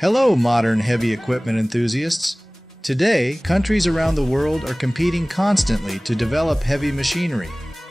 Hello, modern heavy equipment enthusiasts. Today, countries around the world are competing constantly to develop heavy machinery.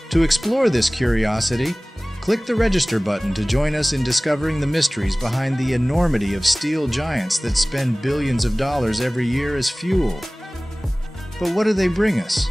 To explore this curiosity, click the register button to join us in discovering the mysteries behind the enormity of steel giants that spend billions of dollars every year as fuel. But what do they bring us?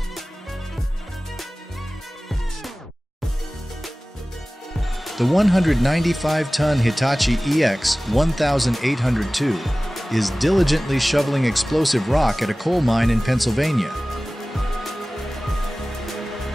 The 195-ton Hitachi EX 1802 is diligently shoveling explosive rock at a coal mine in Pennsylvania.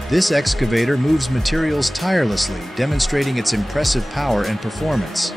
This excavator moves materials tirelessly, demonstrating its impressive power and performance.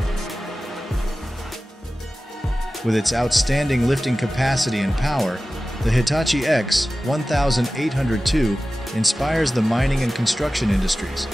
With its outstanding lifting capacity and power, the Hitachi EX 1802 inspires the mining and construction industries.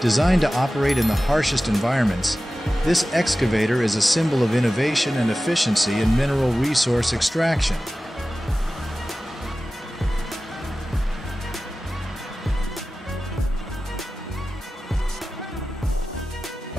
Designed to operate in the harshest environments, this excavator is a symbol of innovation and efficiency in mineral resource extraction.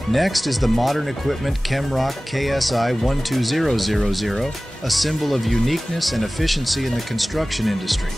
Next is the modern equipment Kemroc KSI 12000, a symbol of uniqueness and efficiency in the construction industry.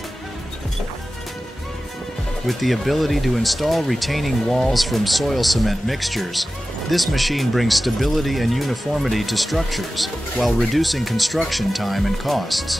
With the ability to install retaining walls from soil cement mixtures, this machine brings stability and uniformity to structures while reducing construction time and costs.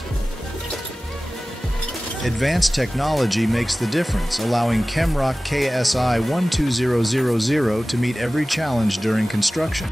Advanced technology makes the difference, allowing Kemroc KSI 12000 to meet every challenge during construction.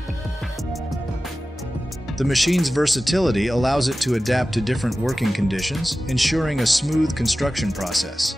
The machine's versatility allows it to adapt to different working conditions, ensuring a smooth construction process.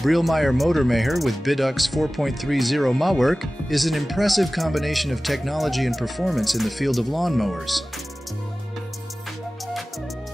Brielmaier Motormacher with Bidux 4.30 Mauerk is an impressive combination of technology and performance in the field of lawnmowers.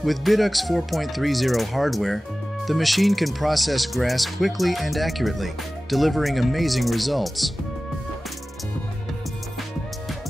With Bidux 4.30 hardware, the machine can process grass quickly and accurately, delivering amazing results.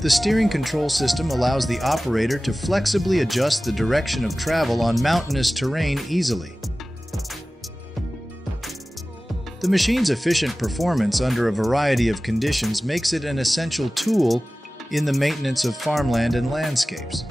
The steering control system allows the operator to flexibly adjust the direction of travel on mountainous terrain easily. The machine's efficient performance under a variety of conditions makes it an essential tool in the maintenance of farmland and landscapes.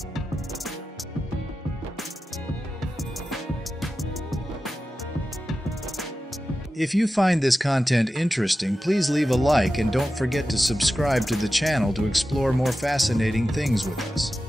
If you find this content interesting, please leave a like and don't forget to subscribe to the channel to explore more fascinating things with us.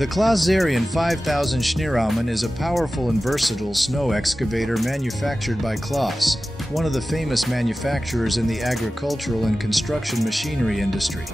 The Claas Xerion 5000 Schneeraumann is a powerful and versatile snow excavator manufactured by Claas, one of the famous manufacturers in the agricultural and construction machinery industry.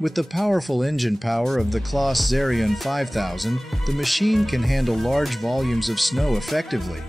With the powerful engine power of the Claas Xerion 5000, the machine can handle large volumes of snow effectively.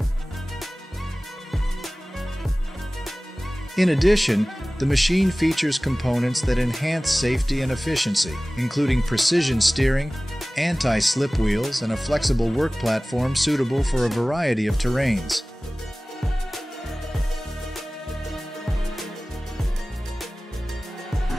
In addition, the machine features components that enhance safety and efficiency, including precision steering, anti-slip wheels, and a flexible work platform suitable for a variety of terrains.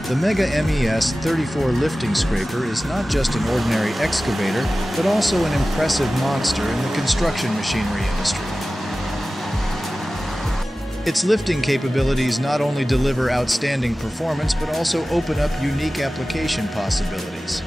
The Mega MES 34 lifting scraper is not just an ordinary excavator, but also an impressive monster in the construction machinery industry. Its lifting capabilities not only deliver outstanding performance, but also open up unique application possibilities.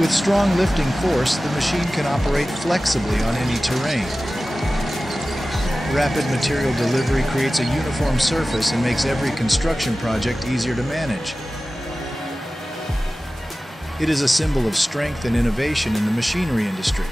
With strong lifting force, the machine can operate flexibly on any terrain. Rapid material delivery creates a uniform surface and makes every construction project easier to manage. It is a symbol of strength and innovation in the machinery industry.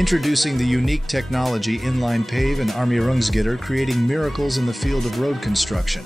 Introducing the unique technology Inline Pave and Armierungsgitter creating miracles in the field of road construction.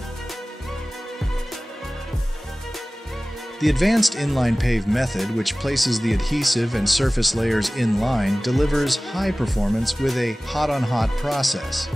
The advanced inline pave method, which places the adhesive and surface layers in line, delivers high performance with a hot-on-hot -hot process.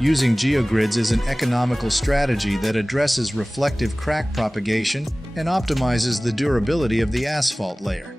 Using geogrids is an economical strategy that addresses reflective crack propagation and optimizes the durability of the asphalt layer.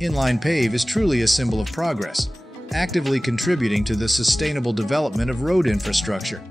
Inline pave is truly a symbol of progress, actively contributing to the sustainable development of road infrastructure.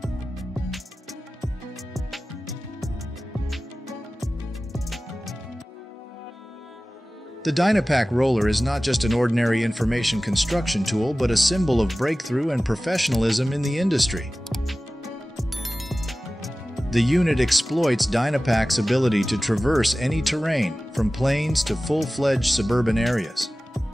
The Dynapac roller is not just an ordinary information construction tool, but a symbol of breakthrough and professionalism in the industry. The unit exploits Dynapac's ability to traverse any terrain, from plains to full-fledged suburban areas.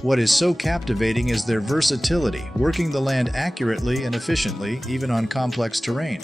What is so captivating is their versatility, working the land accurately and efficiently, even on complex terrain.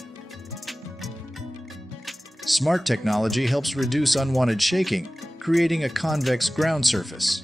Smart technology helps reduce unwanted shaking, creating a convex ground surface.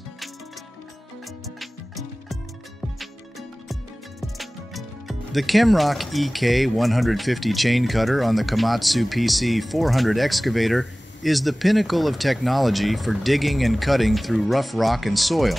The Kemroc EK 150 chain cutter on the Komatsu PC 400 excavator is the pinnacle of technology for digging and cutting through rough rock and soil.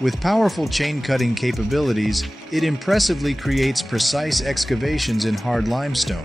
With powerful chain cutting capabilities, it impressively creates precise excavations in hard limestone.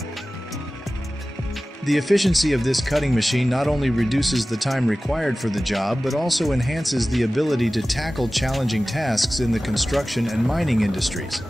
The efficiency of this cutting machine not only reduces the time required for the job, but also enhances the ability to tackle challenging tasks in the construction and mining industries.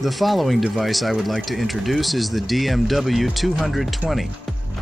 The following device I would like to introduce is the DMW 220,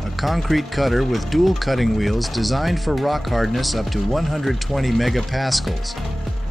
a concrete cutter with dual cutting wheels designed for rock hardness up to 120 megapascals,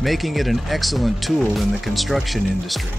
making it an excellent tool in the construction industry.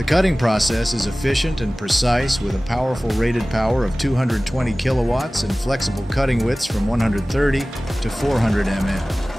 The cutting process is efficient and precise with a powerful rated power of 220 kilowatts and flexible cutting widths from 130 to 400 mm.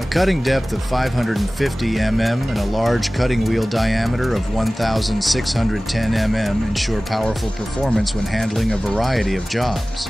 A cutting depth of 550 mm and a large cutting wheel diameter of 1610 mm ensure powerful performance when handling a variety of jobs.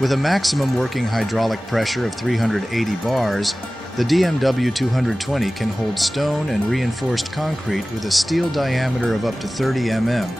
With a maximum working hydraulic pressure of 380 bars, the DMW 220 can hold stone and reinforced concrete with a steel diameter of up to 30 mm.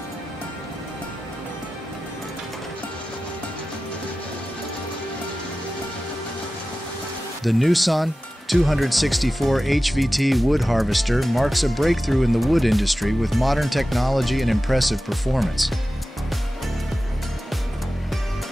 The Neuson 264 HVT wood harvester marks a breakthrough in the wood industry with modern technology and impressive performance.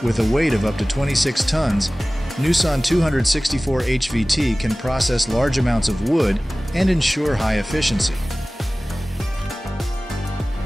With a weight of up to 26 tons, Neuson 264 HVT can process large amounts of wood and ensure high efficiency.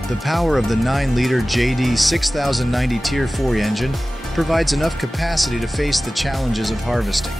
The power of the 9-liter JD 6090 Tier 4 engine provides enough capacity to face the challenges of harvesting.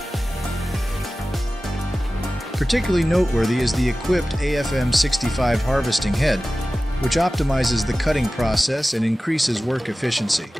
Particularly noteworthy is the equipped AFM 65 harvesting head, which optimizes the cutting process and increases work efficiency.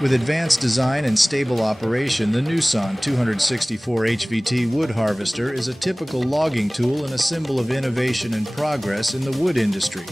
With advanced design and stable operation, the Neuson 264 HVT wood harvester is a typical logging tool and a symbol of innovation and progress in the wood industry.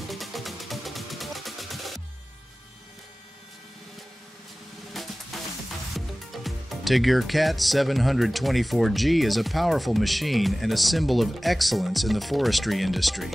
Tigercat 724G is a powerful machine and a symbol of excellence in the forestry industry.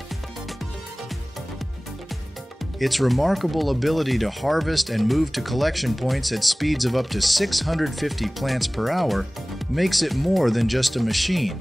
Its remarkable ability to harvest and move to collection points at speeds of up to 650 plants per hour makes it more than just a machine.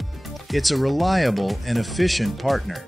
It's a reliable and efficient partner.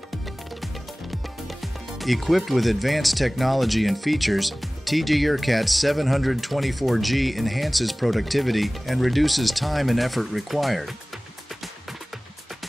Equipped with advanced technology and features, Tigercat 724G enhances productivity and reduces time and effort required.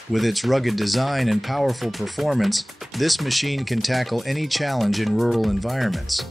With its rugged design and powerful performance, this machine can tackle any challenge in rural environments.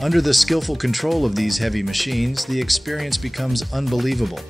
Under the skillful control of these heavy machines, the experience becomes unbelievable.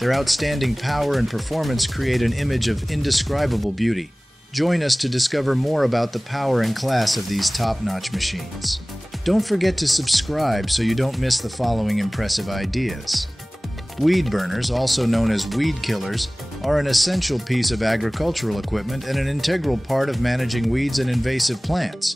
Their outstanding power and performance create an image of indescribable beauty. Join us to discover more about the power and class of these top-notch machines. Don't forget to subscribe so you don't miss the following impressive ideas. Weed burners, also known as weed killers, are an essential piece of agricultural equipment and an integral part of managing weeds and invasive plants.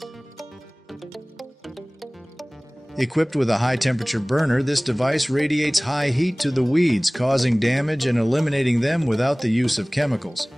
Equipped with a high temperature burner, this device radiates high heat to the weeds, causing damage and eliminating them without the use of chemicals.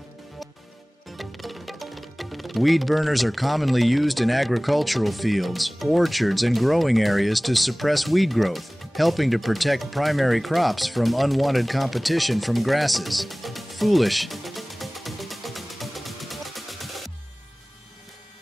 Weed burners are commonly used in agricultural fields, orchards, and growing areas to suppress weed growth. Helping to protect primary crops from unwanted competition from grasses. Foolish.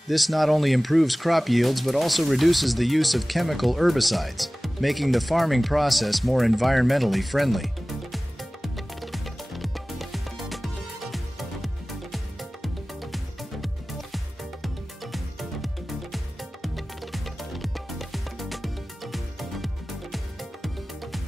This not only improves crop yields but also reduces the use of chemical herbicides, making the farming process more environmentally friendly.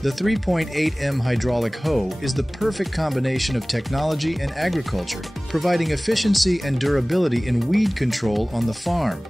The 3.8M hydraulic hoe is the perfect combination of technology and agriculture, providing efficiency and durability in weed control on the farm.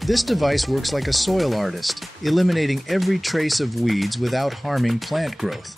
This device works like a soil artist, eliminating every trace of weeds without harming plant growth.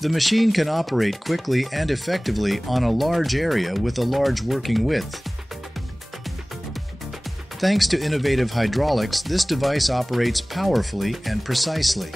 The machine can operate quickly and effectively on a large area with a large working width. Thanks to innovative hydraulics, this device operates powerfully and precisely.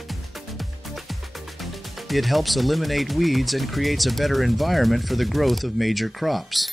It helps eliminate weeds and creates a better environment for the growth of major crops.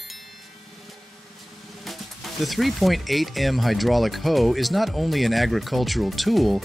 The 3.8M hydraulic hoe is not only an agricultural tool,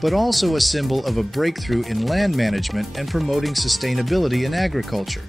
but also a symbol of a breakthrough in land management and promoting sustainability in agriculture.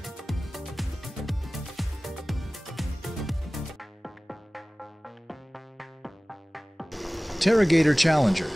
Terragator Challenger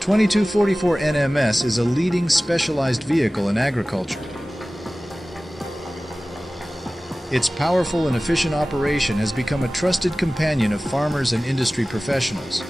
2244 NMS is a leading specialized vehicle in agriculture. Its powerful and efficient operation has become a trusted companion of farmers and industry professionals.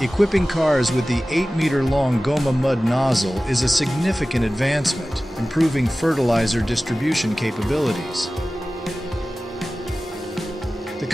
Equipping cars with the 8-meter-long Goma mud nozzle is a significant advancement, improving fertilizer distribution capabilities.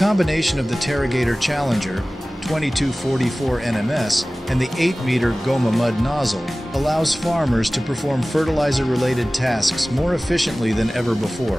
The combination of the Terragator Challenger 2244 NMS and the 8-meter Goma mud nozzle allows farmers to perform fertilizer-related tasks more efficiently than ever before.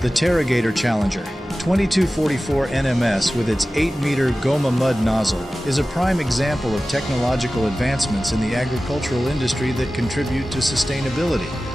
The Terragator Challenger 2244 NMS with its 8-meter Goma mud nozzle is a prime example of technological advancements in the agricultural industry that contribute to sustainability.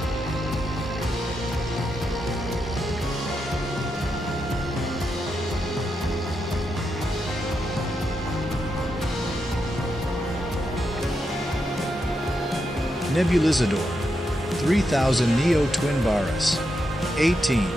Nebulizador 3000 Neo Twin Baris 18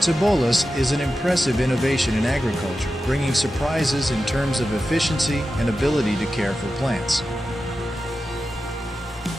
Cebollas is an impressive innovation in agriculture, bringing surprises in terms of efficiency and ability to care for plants.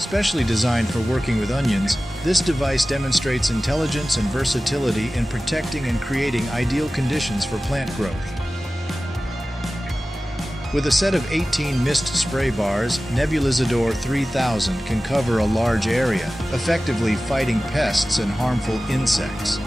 Specially designed for working with onions, this device demonstrates intelligence and versatility in protecting and creating ideal conditions for plant growth. With a set of 18 mist spray bars, Nebulizador 3000 can cover a large area, effectively fighting pests and harmful insects.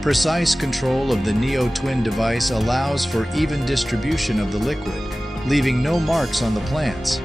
Precise control of the Neo Twin device allows for even distribution of the liquid, leaving no marks on the plants.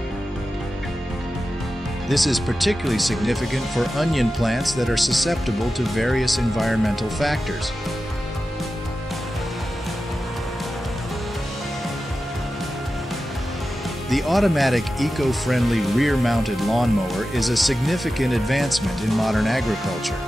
This is particularly significant for onion plants that are susceptible to various environmental factors, The automatic eco-friendly rear-mounted lawnmower is a significant advancement in modern agriculture.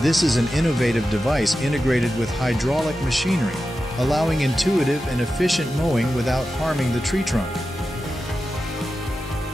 This is an innovative device integrated with hydraulic machinery, allowing intuitive and efficient mowing without harming the tree trunk.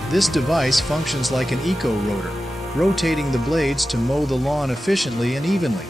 This device functions like an eco-rotor, rotating the blades to mow the lawn efficiently and evenly.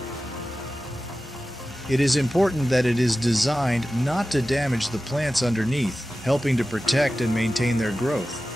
It is important that it is designed not to damage the plants underneath, helping to protect and maintain their growth.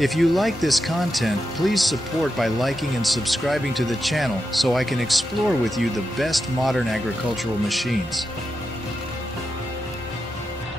If you like this content, please support by liking and subscribing to the channel so I can explore with you the best modern agricultural machines.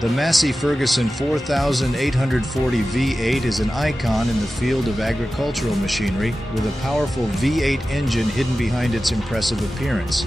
The Massey Ferguson 4840 V8 is an icon in the field of agricultural machinery with a powerful V8 engine hidden behind its impressive appearance.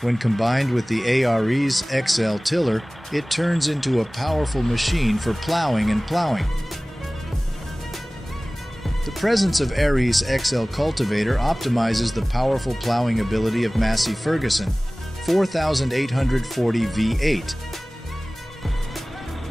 When combined with the ARES XL tiller, it turns into a powerful machine for plowing and plowing. The presence of ARES XL cultivator optimizes the powerful plowing ability of Massey Ferguson, 4840 V8.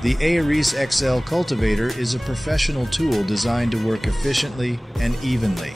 The ARES XL cultivator is a professional tool designed to work efficiently and evenly.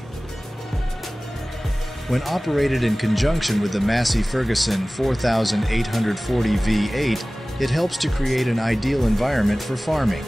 When operated in conjunction with the Massey Ferguson 4840 V8, it helps to create an ideal environment for farming.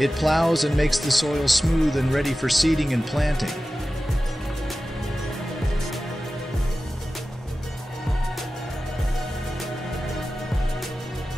It plows and makes the soil smooth and ready for seeding and planting.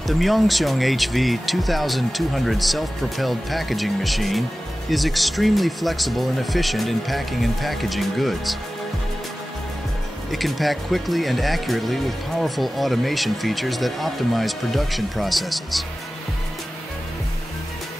The Myeongseong HV 2200 self-propelled packaging machine is extremely flexible and efficient in packing and packaging goods. It can pack quickly and accurately with powerful automation features that optimize production processes.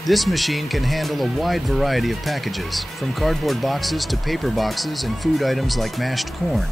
This machine can handle a wide variety of packages, from cardboard boxes to paper boxes and food items like mashed corn.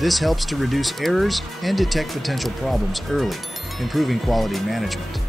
This helps to reduce errors and detect potential problems early, improving quality management.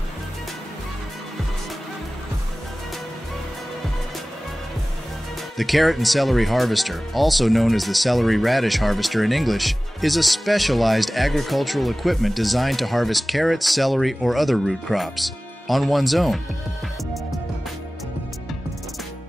The carrot and celery harvester, also known as the celery radish harvester in English, is a specialized agricultural equipment designed to harvest carrots, celery, or other root crops on one's own.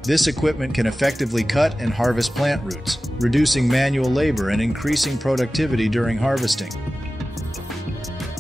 This equipment can effectively cut and harvest plant roots, reducing manual labor and increasing productivity during harvesting.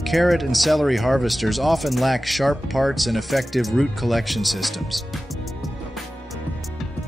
Carrot and celery harvesters often lack sharp parts and effective root collection systems.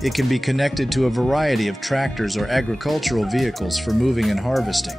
It can be connected to a variety of tractors or agricultural vehicles for moving and harvesting.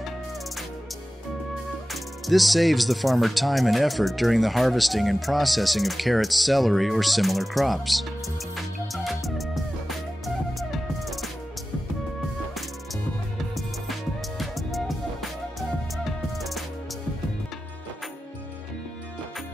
This saves the farmer time and effort during the harvesting and processing of carrots, celery, or similar crops.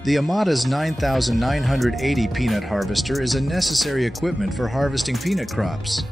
The Amadas 9980 peanut harvester is a necessary equipment for harvesting peanut crops.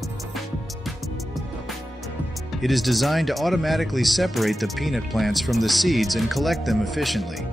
It is designed to automatically separate the peanut plants from the seeds and collect them efficiently.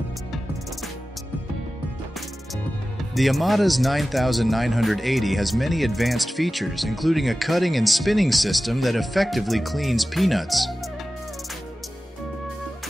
The Amadas 9980 has many advanced features, including a cutting and spinning system that effectively cleans peanuts.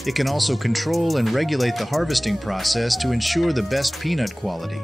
It can also control and regulate the harvesting process to ensure the best peanut quality.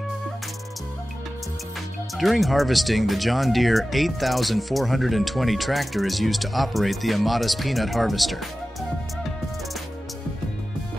During harvesting, the John Deere 8420 tractor is used to operate the Amadas peanut harvester.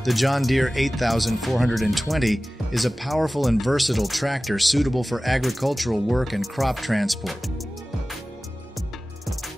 The John Deere 8420 is a powerful and versatile tractor suitable for agricultural work and crop transport.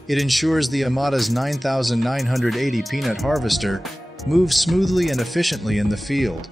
It ensures the Amadas 9980 peanut harvester moves smoothly and efficiently in the field.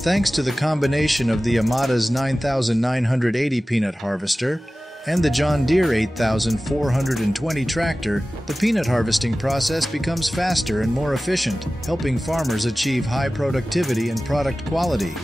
Thanks to the combination of the Amadas 9980 peanut harvester and the John Deere 8420 tractor, the peanut harvesting process becomes faster and more efficient, helping farmers achieve high productivity and product quality.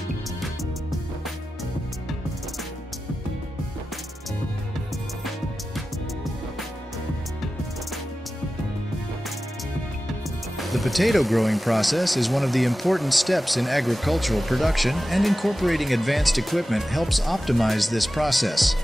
Potato growing process is one of the important steps in agricultural production, and incorporating advanced equipment helps optimize this process.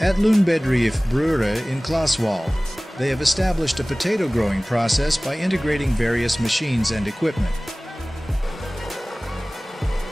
At Lundbedrift Brewery in Clauswall, they have established a potato growing process by integrating various machines and equipment.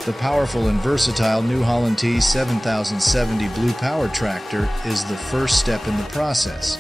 The powerful and versatile New Holland T 7070 Blue Power Tractor is the first step in the process.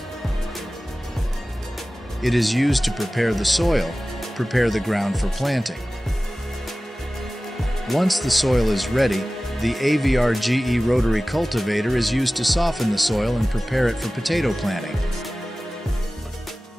It is used to prepare the soil, prepare the ground for planting. Once the soil is ready, the AVR GE rotary cultivator is used to soften the soil and prepare it for potato planting.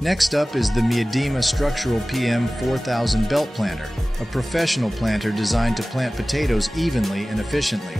Next up is the Miedema Structural PM 4000 belt planter, a professional planter designed to plant potatoes evenly and efficiently.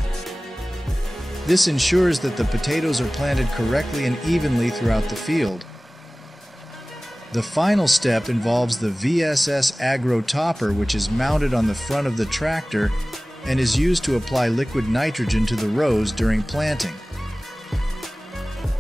This ensures that the potatoes are planted correctly and evenly throughout the field, the final step involves the VSS Agro Topper, which is mounted on the front of the tractor and is used to apply liquid nitrogen to the rows during planting.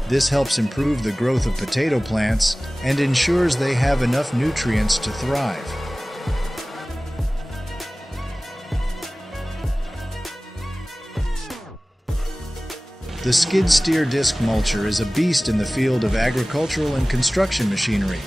This helps improve the growth of potato plants and ensures they have enough nutrients to thrive. The skid steer disc mulcher is a beast in the field of agricultural and construction machinery.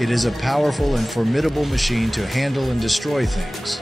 It is a powerful and formidable machine to handle and destroy things.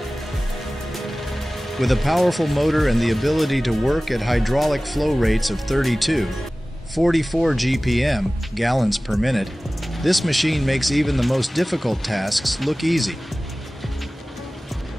With a powerful motor and the ability to work at hydraulic flow rates of 32, 44 GPM, gallons per minute, this machine makes even the most difficult tasks look easy.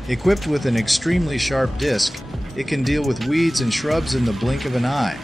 Equipped with an extremely sharp disc, it can deal with weeds and shrubs in the blink of an eye.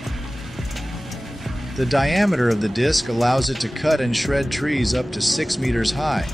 The diameter of the disc allows it to cut and shred trees up to 6 meters high.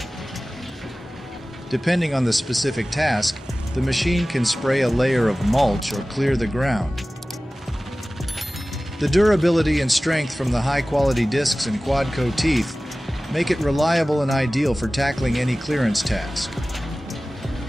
Depending on the specific task, the machine can spray a layer of mulch or clear the ground. The durability and strength from the high-quality discs and Quadco teeth make it reliable and ideal for tackling any clearance task.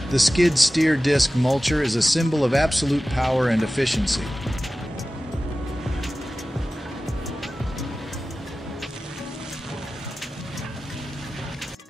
The skid steer disc mulcher is a symbol of absolute power and efficiency.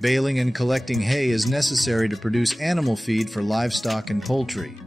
Baling and collecting hay is necessary to produce animal feed for livestock and poultry.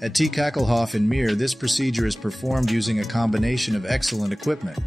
At T. Kakelhoff in Mir, this procedure is performed using a combination of excellent equipment.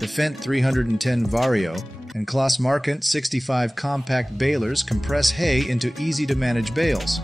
The Fendt 310 Vario and Claas Markant 65 compact balers compress hay into easy-to-manage bales.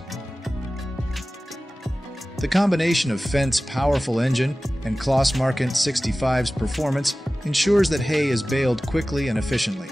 The combination of Fendt's powerful engine and Claas Markant 65's performance ensures that hay is baled quickly and efficiently.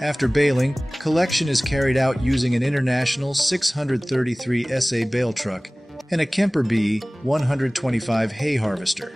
After baling, collection is carried out using an International 633 SA bale truck and a Kemper B 125 hay harvester.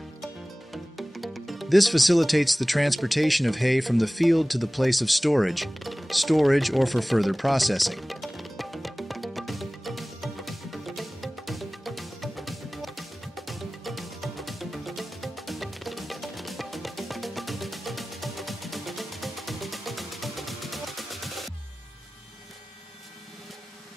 This facilitates the transportation of hay from the field to the place of storage, storage or for further processing.